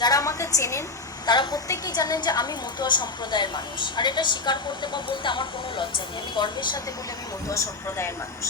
যারা আমাকে চেনেন, তারা প্রত্যেকেই জানেন যে আমি মতুয়া সম্প্রদায়ের মানুষ। আর এটা স্বীকার করতে বা বলতে আমার কোনো লজ্জা নেই। আমি গর্বের সাথে বলি, আমি মতুয়া সম্প্রদায়ের মানুষ।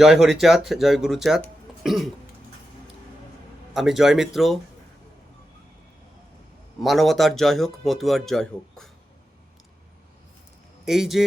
জয় হরিচাঁদ, জয় গুরুচাঁদ। আমি জয় মিত্র। মানবতার জয় হোক, মতুয়ার জয় হোক। এই যে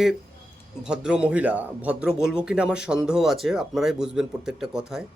ভদ্র মহিলা, ভদ্র বলব কিনা আমার সন্দেহ আছে, আপনারাই বুঝবেন প্রত্যেকটা কথায়।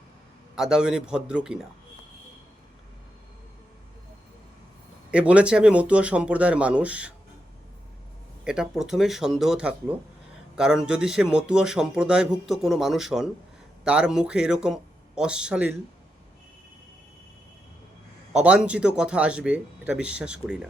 আদাও ইনি ভদ্র কিনা। এ বলেছে আমি মতুয়া সম্প্রদায়ের মানুষ। এটা প্রথমেই সন্দেহ থাকল কারণ যদি সে মতুয়া সম্প্রদায়ভুক্ত কোনো মানুষ হন তার মুখে এরকম অশ্লীল অবাঞ্ছিত কথা আসবে এটা বিশ্বাস করি না।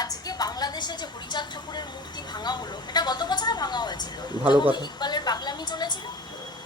আজকে বাংলাদেশে যে হরিচাঁদ ঠাকুরের মূর্তি ভাঙা হলো এটা গত বছরে ভাঙা হয়েছিল। ভালো কথা। ইকবালের পাগলামি চলেছিল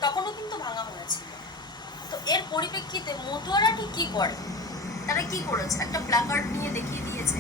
তখনও কিন্তু এর পরিপ্রেক্ষিতে মতুয়ারা ঠিক কি করে? তারা কি করেছে? একটা প্ল্যাকার্ড নিয়ে দেখিয়ে দিয়েছে।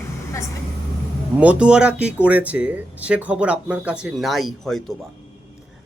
মতুয়ারা কি করেছে, সে খবর আপনার কাছে নাই হয়তোবা।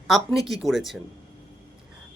আপনি কি করেছেন?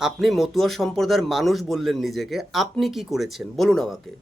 আপনি মতুয়া সম্প্রদায়ের মানুষ বললেন নিজেকে, আপনি কি করেছেন? বলুন আমাকে।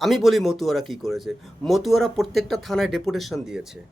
আমি বলি মতুয়ারা কি করেছে? মতুয়ারা প্রত্যেকটা থানায় ডেপুটেশন দিয়েছে।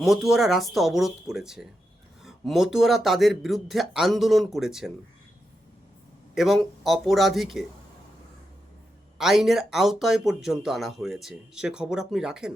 মতুয়ারা রাস্তা অবরোধ করেছে। মতুয়ারা তাদের বিরুদ্ধে আন্দোলন করেছেন। এবং অপরাধীকে আইনের আওতায় পর্যন্ত আনা হয়েছে। সে খবর আপনি রাখেন?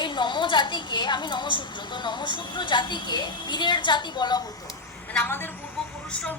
এই নম জাতিকে আমি নমশূদ্র তো নমশূদ্র জাতিকে বীরের জাতি বলা হতো। মানে আমাদের পূর্বপুরুষরা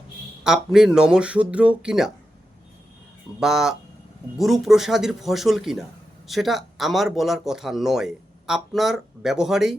আপনি নমশূদ্র কিনা বা গুরুপ্রসাদীর ফসল কিনা সেটা আমার বলার কথা নয়। আপনার ব্যবহারেই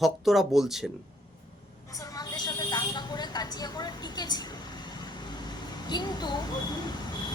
ভক্তরা বলছেন। মুসলমানদের সাথে করে কাজিয়া টিকে ছিল কিন্তু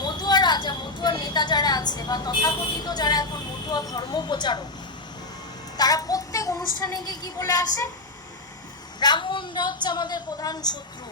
মতুয়া রাজা মতুয়ার নেতা যারা আছে বা তথাকথিত যারা এখন মতুয়া ধর্ম প্রচারক, তারা প্রত্যেক অনুষ্ঠানে গিয়ে কি বলে আসে? ব্রাহ্মণরা হচ্ছে আমাদের প্রধান শত্রু।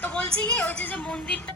তো বলছি কি, ওই যে যে মন্দিরটা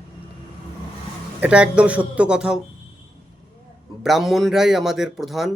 এটা একদম সত্য কথা। ব্রাহ্মণরাই আমাদের প্রধান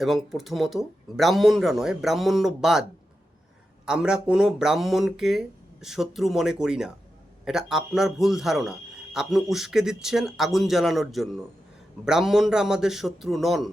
এবং প্রথমত ব্রাহ্মণরা নয়, ব্রাহ্মণ্যবাদ আমরা কোনো ব্রাহ্মণকে শত্রু মনে করি না। এটা আপনার ভুল ধারণা। আপনি উস্কে দিচ্ছেন আগুন জ্বালানোর জন্য। ব্রাহ্মণরা আমাদের শত্রু নন।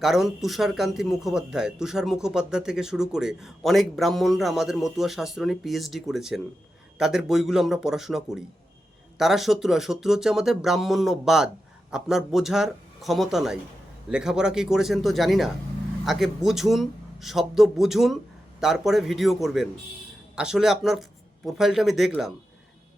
কারণ তুষারকান্তি মুখোপাধ্যায়, তুষার মুখোপাধ্যায় থেকে শুরু করে অনেক ব্রাহ্মণরা আমাদের মতুয়া শাস্ত্র নিয়ে পিএইচডি করেছেন। তাদের বইগুলো আমরা পড়াশোনা করি। তারা শত্রু শত্রু হচ্ছে আমাদের ব্রাহ্মণ্যবাদ। আপনার বোঝার ক্ষমতা নাই। লেখাপড়া কি করেছেন তো জানি না। আগে বুঝুন, শব্দ বুঝুন তারপরে ভিডিও করবেন। আসলে আপনার প্রোফাইলটা আমি দেখলাম।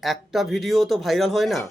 একটা ভিডিও তো ভাইরাল হয় না?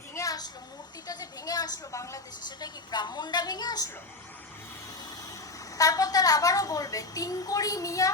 তারপর তারা আবারও বলবে মিয়া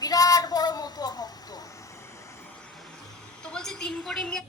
বিরাট বড় ভক্ত। তো বলছি মিয়া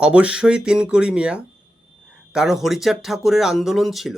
অবশ্যই তিনকড়ি মিয়া কারণ হরিচাঁদ ঠাকুরের আন্দোলন ছিল।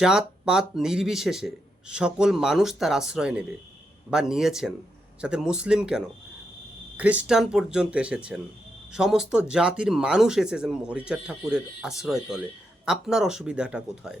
জাত পাত নির্বিশেষে সকল মানুষ তার আশ্রয় নেবে বা নিয়েছেন। সাথে মুসলিম কেন? খ্রিস্টান পর্যন্ত এসেছেন। সমস্ত জাতির মানুষ এসেছেন হরিচাঁদ ঠাকুরের আশ্রয় তলে আপনার অসুবিধাটা কোথায়?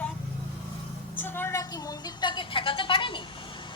বংশধররা কি মন্দিরটাকে ঠেকাতে পারেনি?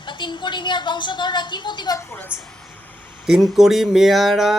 বা তিনকড়ি মিয়ার বংশধররা কি প্রতিবাদ করেছে? তিনকড়ি মেয়ারা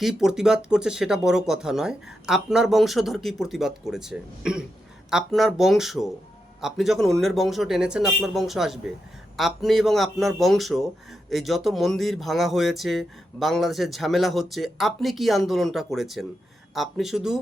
কি প্রতিবাদ করছে সেটা বড় কথা নয়। আপনার বংশধর কি প্রতিবাদ করেছে? আপনার বংশ আপনি যখন অন্যের বংশ টেনেছেন আপনার বংশ আসবে। আপনি এবং আপনার বংশ, এই যত মন্দির ভাঙা হয়েছে, বাংলাদেশের ঝামেলা হচ্ছে, আপনি কি আন্দোলনটা করেছেন? আপনি শুধু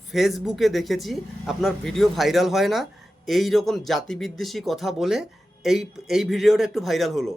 ফেসবুকে দেখেছি, আপনার ভিডিও ভাইরাল হয় না, এই রকম জাতিবিদ্বেষী কথা বলে এই এই ভিডিওটা একটু ভাইরাল হলো।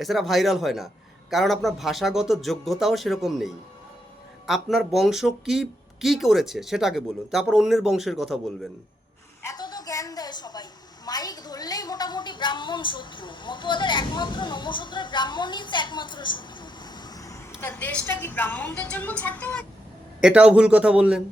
এছাড়া ভাইরাল হয় না, কারণ আপনার ভাষাগত যোগ্যতাও সেরকম নেই। আপনার বংশ কি কি করেছে সেটাকে বলুন, তারপর অন্যের বংশের কথা বলবেন। এত তো জ্ঞান দেয় সবাই। মাইক ধরলেই মোটামুটি ব্রাহ্মণ শত্রু। মতুয়াদের একমাত্র নমশূদ্রের ব্রাহ্মণই একমাত্র শত্রু। তা দেশটা কি ব্রাহ্মণদের জন্য ছাড়তে হয় এটাও ভুল কথা বললেন।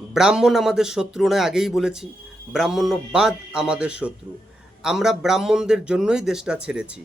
ব্রাহ্মণ আমাদের শত্রু নয় আগেই বলেছি। ব্রাহ্মণ্যবাদ আমাদের শত্রু। আমরা ব্রাহ্মণদের জন্যই দেশটা ছেড়েছি।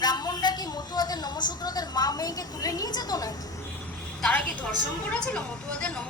ব্রাহ্মণরা কি মতুয়াদের নমশূদ্রদের মা মেয়েকে তুলে নিয়ে যেত নাকি? তারা কি ধর্ষণ করেছিল মতুয়াদের নম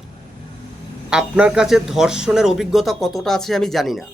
আপনার কাছে ধর্ষণের অভিজ্ঞতা কতটা আছে আমি জানি না।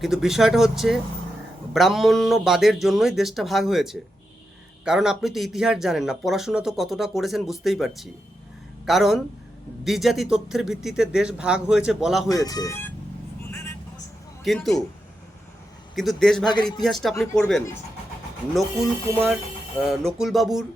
কিন্তু বিষয়টা হচ্ছে, ব্রাহ্মণ্যবাদের জন্যই দেশটা ভাগ হয়েছে। কারণ আপনি তো ইতিহাস জানেন না, পড়াশোনা তো কতটা করেছেন বুঝতেই পারছি। কারণ দ্বিজাতি তথ্যের ভিত্তিতে দেশ ভাগ হয়েছে বলা হয়েছে। কিন্তু কিন্তু দেশভাগের ইতিহাসটা আপনি পড়বেন। নকুল কুমার নকুলবাবুর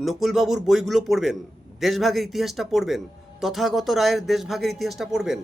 নকুলবাবুর বইগুলো পড়বেন। দেশভাগের ইতিহাসটা পড়বেন, তথাগত রায়ের দেশভাগের ইতিহাসটা পড়বেন।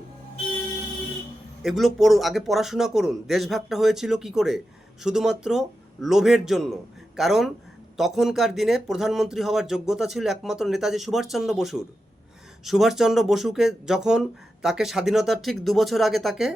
এগুলো পড়ুন আগে পড়াশোনা করুন, দেশভাগটা হয়েছিল কি করে? শুধুমাত্র লোভের জন্য। কারণ তখনকার দিনে প্রধানমন্ত্রী হওয়ার যোগ্যতা ছিল একমাত্র নেতাজি সুভাষচন্দ্র বসুর। সুভাষচন্দ্র বসুকে যখন তাকে স্বাধীনতার ঠিক দু বছর আগে তাকে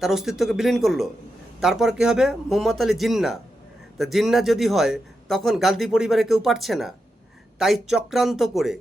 তার অস্তিত্বকে বিলীন করল, তারপর কী হবে? মোহাম্মদ আলী জিন্না। তা জিন্না যদি হয়, তখন গান্ধী পরিবারে কেউ পারছে না। তাই চক্রান্ত করে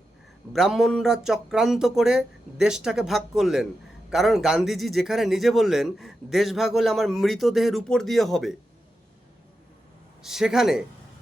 ব্রাহ্মণরা চক্রান্ত করে দেশটাকে ভাগ করলেন। কারণ গান্ধীজি যেখানে নিজে বললেন দেশ ভাগ হলে আমার মৃতদেহের উপর দিয়ে হবে। সেখানে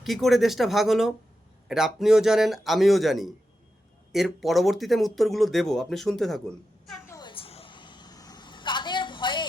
কি করে দেশটা ভাগ হলো? এটা আপনিও জানেন আমিও জানি। এর পরবর্তীতে আমি উত্তরগুলো দেবো আপনি শুনতে থাকুন। কাদের ভয়ে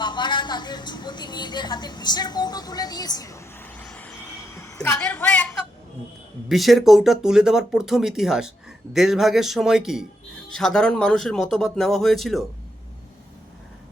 বাবারা তাদের যুবতী মেয়েদের হাতে বিষের কৌটো তুলে দিয়েছিল? কাদের ভয়ে একটা বিষের কৌটা তুলে দেওয়ার প্রথম ইতিহাস। দেশভাগের সময় কি সাধারণ মানুষের মতবাদ নেওয়া হয়েছিল?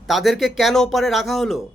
তাদেরকে কেন ওপারে রাখা হলো?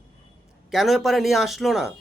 কেন এপারে নিয়ে আসলো না?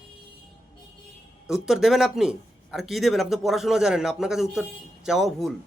উত্তর দেবেন আপনি? আর কি দেবেন? আপনি পড়াশোনা জানেন না, আপনার কাছে উত্তর চাওয়া ভুল।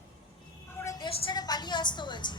দেশ ছেড়ে পালিয়ে আসতে হয়েছিল।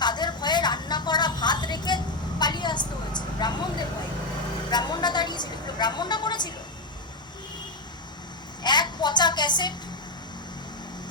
কাদের ভয়ে রান্না করা, ভাত রেখে পালিয়ে আসতে হয়েছিল। ব্রাহ্মণদের ভয়ে। ব্রাহ্মণরা দাঁড়িয়েছিল ব্রাহ্মণরা করেছিল? এক পচা ক্যাসেট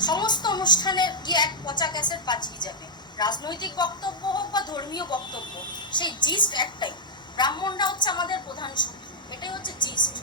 সমস্ত অনুষ্ঠানে গিয়ে এক পচা ক্যাসেট বাঁচিয়ে যাবে। রাজনৈতিক বক্তব্য হোক বা ধর্মীয় বক্তব্য সেই জিস্ট একটাই। ব্রাহ্মণরা হচ্ছে আমাদের প্রধান শত্রু। এটাই হচ্ছে জিস্ট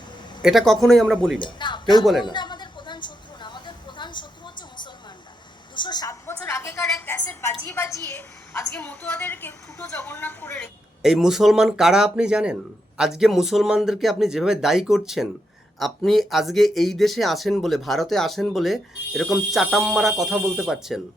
এটা কখনোই আমরা বলি না। না কেউ বলে না। আমাদের প্রধান শত্রু না। আমাদের প্রধান শত্রু হচ্ছে মুসলমানরা। দুশো সাত বছর আগেকার এক ক্যাসেট বাজিয়ে বাজিয়ে আজকে মতুয়াদেরকে ফুটো জগন্নাথ করে রেখে এই মুসলমান কারা আপনি জানেন? আজকে মুসলমানদেরকে আপনি যেভাবে দায়ী করছেন আপনি আজকে এই দেশে আসেন বলে, ভারতে আসেন বলে এরকম চাটাম মারা কথা বলতে পারছেন।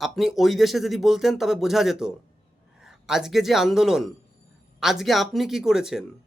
আপনি ওই দেশে যদি বলতেন তবে বোঝা যেত। আজকে যে আন্দোলন, আজকে আপনি কি করেছেন?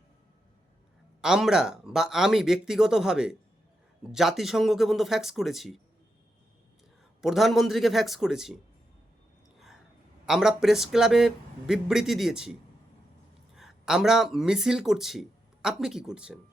আমরা বা আমি ব্যক্তিগতভাবে জাতিসংঘকে পর্যন্ত ফ্যাক্স করেছি। প্রধানমন্ত্রীকে ফ্যাক্স করেছি। আমরা প্রেস ক্লাবে বিবৃতি দিয়েছি। আমরা মিছিল করছি। আপনি কি করছেন?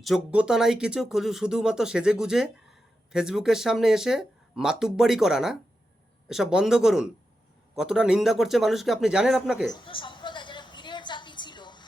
যোগ্যতা নাই কিছু শুধু- শুধুমাত্র সেজে গুজে ফেসবুকের সামনে এসে মাতুব্বাড়ি করা না? এসব বন্ধ করুন। কতটা নিন্দা করছে মানুষকে, আপনি জানেন আপনাকে?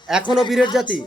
যারা বীরের জাতি।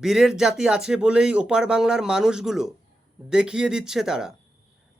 বীরের জাতি আছে বলেই ওপার বাংলার মানুষগুলো দেখিয়ে দিচ্ছে তারা।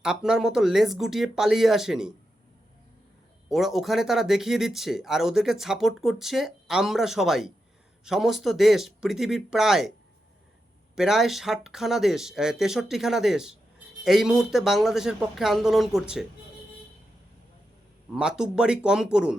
আপনার মতো লেজ গুটিয়ে পালিয়ে আসেনি। ওরা ওখানে তারা দেখিয়ে দিচ্ছে, আর ওদেরকে সাপোর্ট করছে আমরা সবাই। সমস্ত দেশ, পৃথিবীর প্রায় প্রায় ষাটখানা দেশ তেষট্টিখানা দেশ এই মুহূর্তে বাংলাদেশের পক্ষে আন্দোলন করছে। মাতুব্বাড়ি কম করুন,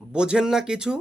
বোঝেন না কিছু,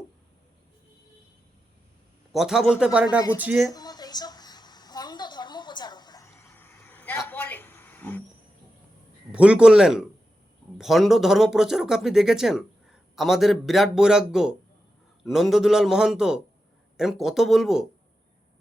কথা বলতে পারে না গুছিয়ে। ভুল করলেন, ভণ্ড ধর্ম প্রচারক আপনি দেখেছেন? আমাদের বিরাট বৈরাগ্য, নন্দদুলাল মহান্ত এরকম কত বলব?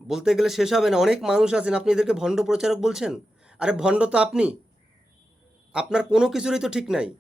বলতে গেলে শেষ হবে না। অনেক মানুষ আছেন, আপনি এদেরকে ভণ্ড প্রচারক বলছেন? আরে ভণ্ড তো আপনি। আপনার কোনো কিছুরই তো ঠিক নাই।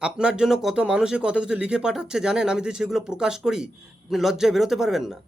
আপনার জন্য কত মানুষে কত কিছু লিখে পাঠাচ্ছে, জানেন? আমি যদি সেগুলো প্রকাশ করি, আপনি লজ্জায় বেরোতে পারবেন না।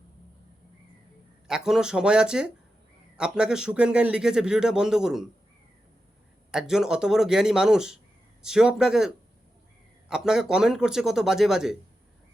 এখনও সময় আছে, আপনাকে সুখেন গাইন লিখেছে, ভিডিওটা বন্ধ করুন। একজন অত বড় জ্ঞানী মানুষ, সেও আপনাকে আপনাকে কমেন্ট করছে কত বাজে বাজে।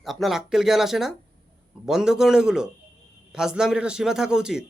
আপনার আক্কেল জ্ঞান আসে না? বন্ধ করুন এগুলো। ফাজলামির একটা সীমা থাকা উচিত।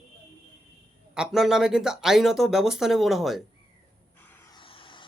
আপনার নামে কিন্তু আইনত ব্যবস্থা নেব না হয়।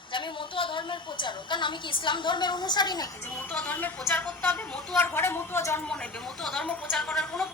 যে আমি মতুয়া ধর্মের প্রচারক। কারণ আমি কি ইসলাম ধর্মের অনুসারী নাকি? যে মতুয়া ধর্মের প্রচার করতে হবে মতুয়ার ঘরে মতুয়া জন্ম নেবে। মতুয়া ধর্ম প্রচার করার কোনো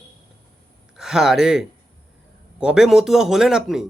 আরে কবে মতুয়া হলেন আপনি?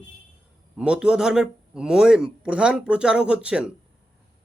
মতুয়া ধর্মের প্রধান প্রচারক হচ্ছেন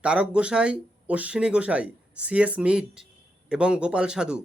তারক গোসাই অশ্বিনী গোসাই সিএস মিট এবং গোপাল সাধু।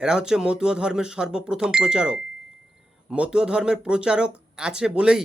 এরা হচ্ছে মতুয়া ধর্মের সর্বপ্রথম প্রচারক। মতুয়া ধর্মের প্রচারক আছে বলেই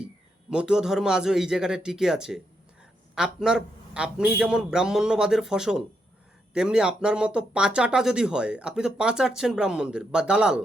মতুয়া ধর্ম আজও এই জায়গাটায় টিকে আছে। আপনার, আপনি যেমন ব্রাহ্মণ্যবাদের ফসল, তেমনি আপনার মতো পাঁচাটা যদি হয়, আপনি তো পাঁচাটছেন ব্রাহ্মণদের বা দালাল।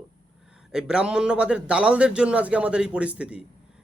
এই ব্রাহ্মণ্যবাদের দালালদের জন্য আজকে আমাদের এই পরিস্থিতি।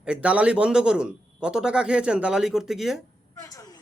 এই দালালি বন্ধ করুন। কত টাকা খেয়েছেন দালালি করতে গিয়ে প্রয়োজন নেই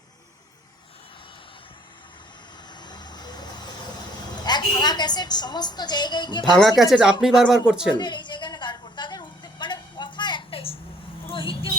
এক ভাঙা ক্যাসেট সমস্ত জায়গায় গিয়ে ভাঙা ক্যাসেট আপনি বারবার করছেন। এই জায়গায় দাঁড় করতে তাদের উদ্যোগ মানে কথা একটাই শুধু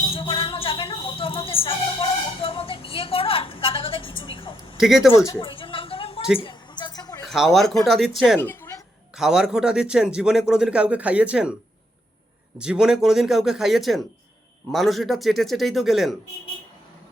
পুজো করানো যাবে না মতুয়ার মধ্যে শ্রাদ্ধ করো মতুয়ার মধ্যে বিয়ে করো আর গাদা গাদা খিচুড়ি খাও। ঠিকই তো বলছে। ঠিক। খাওয়ার খোটা দিচ্ছেন। খাওয়ার খোটা দিচ্ছেন। জীবনে কোনোদিন কাউকে খাইয়েছেন? জীবনে কোনোদিন কাউকে খাইয়েছেন? মানুষ এটা চেটে চেটেই তো গেলেন।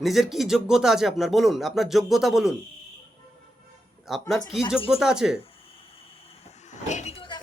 নিজের কি যোগ্যতা আছে আপনার? বলুন আপনার যোগ্যতা বলুন। আপনার কি যোগ্যতা আছে?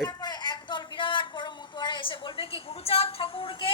এই ভিডিও দেখার পরে একদল বিরাট বড় মতুয়ারা এসে বলবে কি গুরুচাঁদ ঠাকুরকে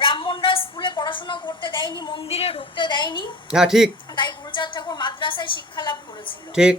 ব্রাহ্মণরা স্কুলে পড়াশোনা করতে দেয়নি মন্দিরে ঢুকতে দেয়নি। হ্যাঁ ঠিক। তাই গুরুচাঁদ ঠাকুর মাদ্রাসায় শিক্ষা লাভ করেছিল। ঠিক।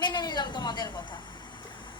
মেনে নিলাম তোমাদের কথা।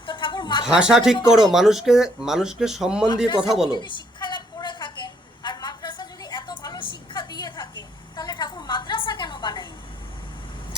তো ঠাকুর ভাষা ঠিক করো মানুষকে মানুষকে সম্মান দিয়ে কথা বলো। শিক্ষা লাভ করে থাকেন আর মাদ্রাসা যদি এত ভালো শিক্ষা দিয়ে থাকে তাহলে ঠাকুর মাদ্রাসা কেন বানায়নি?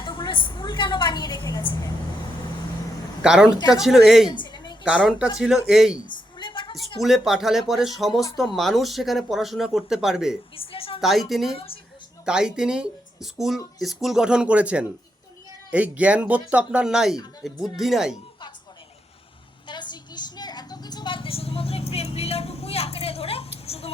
এতগুলো স্কুল কেন বানিয়ে রেখে গেছিলেন? কারণটা ছিল এই কারণটা ছিল এই। স্কুলে পাঠালে পরে সমস্ত মানুষ সেখানে পড়াশোনা করতে পারবে। তাই তিনি তাই তিনি স্কুল স্কুল গঠন করেছেন। এই জ্ঞানবোধ তো আপনার নাই এই বুদ্ধি নাই।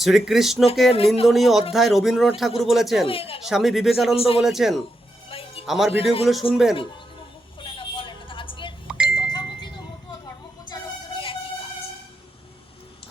শ্রীকৃষ্ণকে নিন্দনীয় অধ্যায় রবীন্দ্রনাথ ঠাকুর বলেছেন স্বামী বিবেকানন্দ বলেছেন আমার ভিডিওগুলো শুনবেন।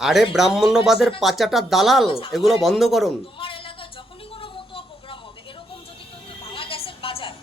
আরে ব্রাহ্মণ্যবাদের পাচাটা দালাল এগুলো বন্ধ করুন। তোমার এলাকায় যখনই কোনো মতুয়া প্রোগ্রাম হবে এরকম যদি কেউ কেউ ভাঙা ক্যাসেট বাজায়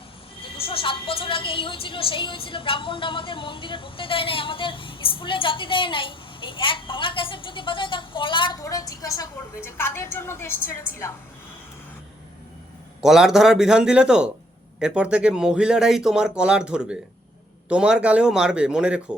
যে দুশো সাত বছর আগে এই হয়েছিল সেই হয়েছিল ব্রাহ্মণরা আমাদের মন্দিরে ঢুকতে দেয় নাই আমাদের স্কুলে জাতি দেয় নাই এই এক ভাঙা ক্যাসেট যদি বাজায় তার কলার ধরে জিজ্ঞাসা করবে যে কাদের জন্য দেশ ছেড়েছিলাম। কলার ধরার বিধান দিলে তো? এরপর থেকে মহিলারাই তোমার কলার ধরবে। তোমার গালেও মারবে মনে রেখো।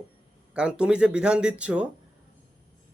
কারণ তুমি যে বিধান দিচ্ছ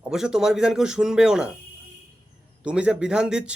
অবশ্য তোমার বিধান কেউ শুনবেও না। তুমি যে বিধান দিচ্ছ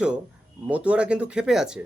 মতুয়ারা কিন্তু ক্ষেপে আছে।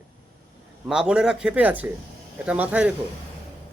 মা বোনেরা ক্ষেপে আছে এটা মাথায় রেখো।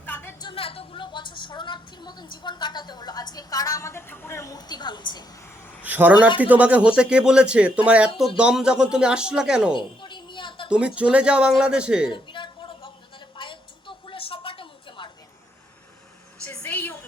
কাদের জন্য এতগুলো বছর শরণার্থীর মতন জীবন কাটাতে হলো। আজকে কারা আমাদের ঠাকুরের মূর্তি ভাঙছে? শরণার্থী তোমাকে হতে কে বলেছে? তোমার এত দম যখন তুমি আসলা কেন? তুমি চলে যাও বাংলাদেশে বিরাট বড় ভক্ত তাহলে পায়ের জুতো খুলে সপাটে মুখে মারবেন সে যেই হোক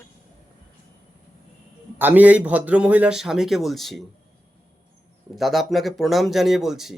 আমি এই ভদ্রমহিলার স্বামীকে বলছি। দাদা, আপনাকে প্রণাম জানিয়ে বলছি।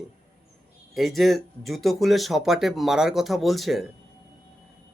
এই যে জুতো খুলে সপাটে মারার কথা বলছে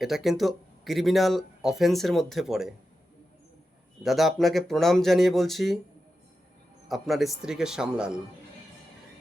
এটা কিন্তু ক্রিমিনাল অফেন্সের মধ্যে পড়ে। দাদা, আপনাকে প্রণাম জানিয়ে বলছি, আপনার স্ত্রীকে সামলান।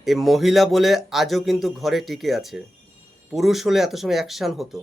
এ মহিলা বলে আজও কিন্তু ঘরে টিকে আছে। পুরুষ হলে এত সময় অ্যাকশান হতো।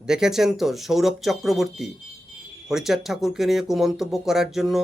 দেখেছেন তো সৌরভ চক্রবর্তী হরিচাঁদ ঠাকুরকে নিয়ে কুমন্তব্য করার জন্য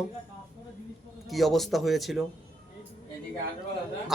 কি অবস্থা হয়েছিল?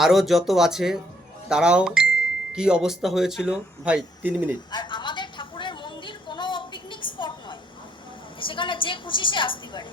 আরও যত আছে তারাও কি অবস্থা হয়েছিল? ভাই তিন মিনিট। আমাদের ঠাকুরের মন্দির কোনো পিকনিক স্পট নয়। সেখানে যে খুশি সে আসতে পারে।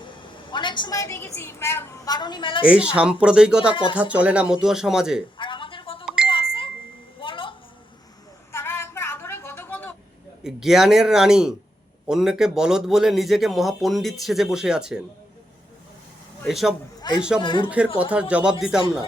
অনেক সময় দেখেছি মেলা এই সাম্প্রদায়িকতা কথা চলে না মতুয়া সমাজে? জ্ঞানের রানী অন্যকে বলদ বলে নিজেকে মহাপণ্ডিত সেজে বসে আছেন। এইসব এইসব মূর্খের কথার জবাব দিতাম না।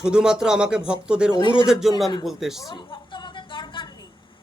শুধুমাত্র আমাকে ভক্তদের অনুরোধের জন্য আমি বলতে এসেছি।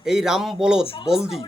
এই রাম বলদ, বলদি।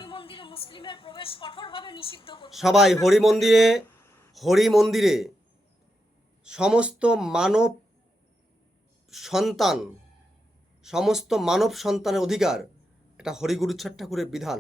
সবাই হরি মন্দিরে হরি মন্দিরে সমস্ত মানব সন্তান, সমস্ত মানব সন্তানের অধিকার। এটা হরিগুরুচ্ছাদ ঠাকুরের বিধান।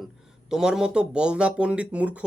তোমার মতো বলদা পণ্ডিত মূর্খ,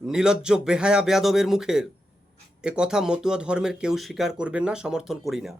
নীলজ্জ বেহায়া বেয়াদবের মুখের এ কথা মতুয়া ধর্মের কেউ স্বীকার করবেন না, সমর্থন করি না।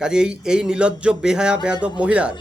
কাজে এই এই নীলজ্জ বেহায়া বেয়াদব মহিলার।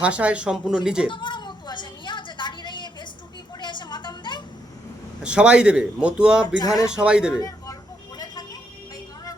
ভাষায় সম্পূর্ণ নিজের। মিয়া সবাই দেবে, মতুয়া বিধানে সবাই দেবে। যারা এই ধরনের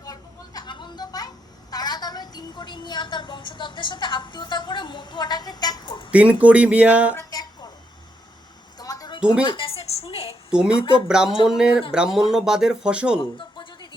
তুমি- শুনে তুমি তো ব্রাহ্মণের ব্রাহ্মণ্যবাদের ফসল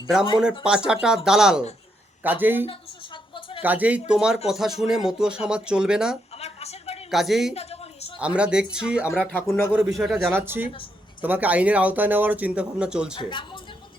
ব্রাহ্মণের পাচাটা দালাল। কাজেই ব্রাহ্মণরা 207 বছর আগে কাজেই তোমার কথা শুনে মতুয়া সমাজ চলবে না। কাজেই আমরা দেখছি আমরা ঠাকুরনগরের বিষয়টা জানাচ্ছি। তোমাকে আইনের আওতায় নেওয়ারও চিন্তাভাবনা চলছে ব্রাহ্মণদের প্রতি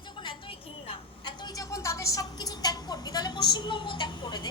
পশ্চিমবঙ্গ ত্যাগ করে দে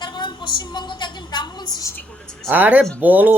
তার কারণ পশ্চিমবঙ্গ তো একজন ব্রাহ্মণ সৃষ্টি করেছিল আরে বলো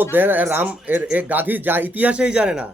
রাম এর এ। গাধি যা ইতিহাসেই জানে না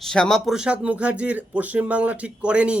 শ্যামাপ্রসাদ মুখার্জির পশ্চিমবাংলা ঠিক করেনি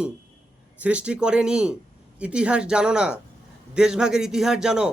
সৃষ্টি করেনি ইতিহাস জানো না দেশভাগের ইতিহাস জানো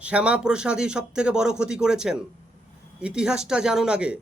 শ্যামাপ্রসাদই সব থেকে বড় ক্ষতি করেছেন ইতিহাসটা জানুন আগে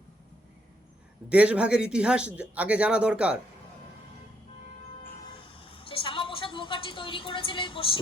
দেশভাগের ইতিহাস আগে জানা দরকার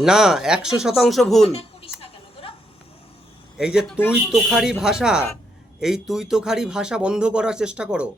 না, 100% ভুল। ত্যাগ করিস না কেন তোরা এই যে তুই তোখারি ভাষা এই তুই তোখারি ভাষা বন্ধ করার চেষ্টা করো।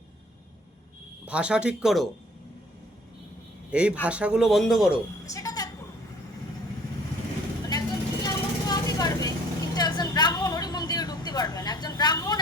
ভাষা ঠিক করো। এই ভাষাগুলো বন্ধ করো। মানে একজন ব্রাহ্মণ হরি মন্দিরে ঢুকতে পারবে একজন ব্রাহ্মণ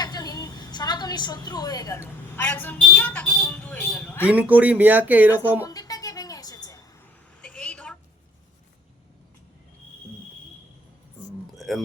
শত্রু হয়ে গেল। আর একজন তাকে বন্ধু হয়ে গেল। হ্যাঁ? তিনকড়ি মিয়াকে এরকম মন্দিরটা কে ভেঙে এসেছে তো এই ধর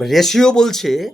রেশিও বলছে,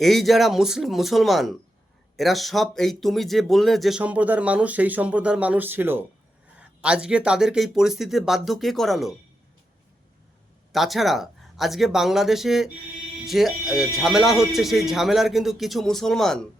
এই যারা মুসলিম, মুসলমান, এরা সব এই তুমি যে বললে যে সম্প্রদায়ের মানুষ, সেই সম্প্রদায়ের মানুষ ছিল। আজকে তাদেরকে এই পরিস্থিতিতে বাধ্য কে করালো? তাছাড়া, আজকে বাংলাদেশে যে ঝামেলা হচ্ছে, সেই ঝামেলার কিন্তু কিছু মুসলমান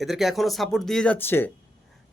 এদেরকে এখনও সাপোর্ট দিয়ে যাচ্ছে।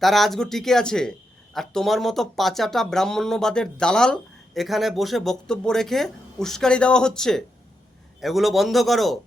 তারা আজকে টিকে আছে। আর তোমার মতো পাঁচাটা ব্রাহ্মণ্যবাদের দালাল এখানে বসে বক্তব্য রেখে উস্কানি দেওয়া হচ্ছে। এগুলো বন্ধ করো।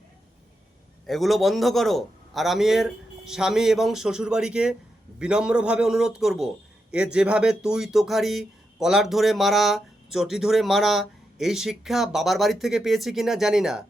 এগুলো বন্ধ করো। আর আমি এর স্বামী এবং শ্বশুরবাড়িকে বিনম্রভাবে অনুরোধ করব। এ যেভাবে তুই তোখারি, কলার ধরে মারা, চটি ধরে মারা, এই শিক্ষা বাবার বাড়ির থেকে পেয়েছে কিনা জানি না।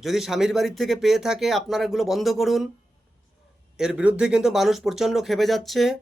যদি স্বামীর বাড়ির থেকে পেয়ে থাকে, আপনারা এগুলো বন্ধ করুন। এর বিরুদ্ধে কিন্তু মানুষ প্রচণ্ড খেপে যাচ্ছে।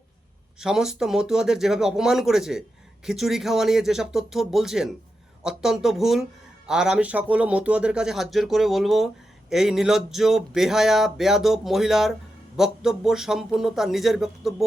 সমস্ত মতুয়াদের যেভাবে অপমান করেছে, খিচুড়ি খাওয়া নিয়ে যেসব তথ্য বলছেন, অত্যন্ত ভুল। আর আমি সকল মতুয়াদের কাছে হাত জোর করে বলব, এই নিলজ্জ, বেহায়া, বেয়াদব মহিলার বক্তব্য সম্পূর্ণ তার নিজের বক্তব্য।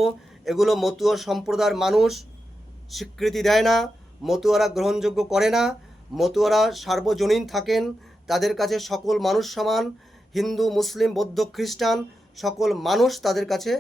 এগুলো মতুয়া সম্প্রদায়ের মানুষ স্বীকৃতি দেয় না, মতুয়ারা গ্রহণযোগ্য করে না, মতুয়ারা সার্বজনীন থাকেন, তাদের কাছে সকল মানুষ সমান, হিন্দু, মুসলিম, বৌদ্ধ, খ্রিস্টান, সকল মানুষ তাদের কাছে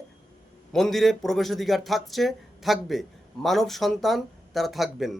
মন্দিরে প্রবেশাধিকার থাকছে, থাকবে। মানব সন্তান তারা থাকবেন।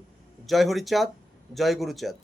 জয় হরিচাঁদ, জয় গুরুচাঁদ।